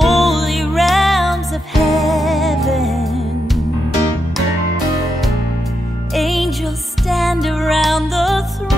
holy realms of heaven. Angels stand around the throne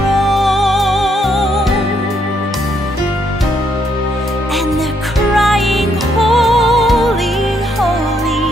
and they're crying, Holy, holy,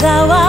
thou.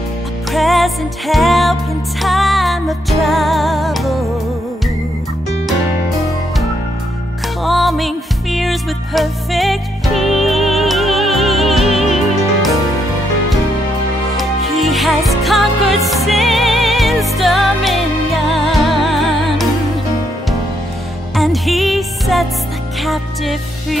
captive free.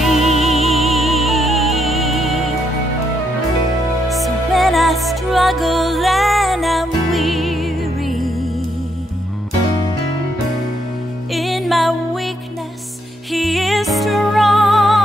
So when I struggle and I'm weary, in my weakness, He is strong.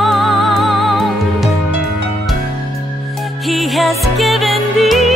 He has given me.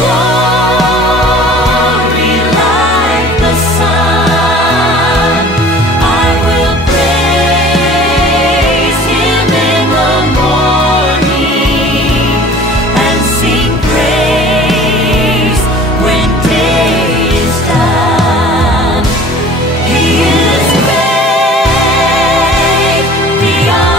whoa.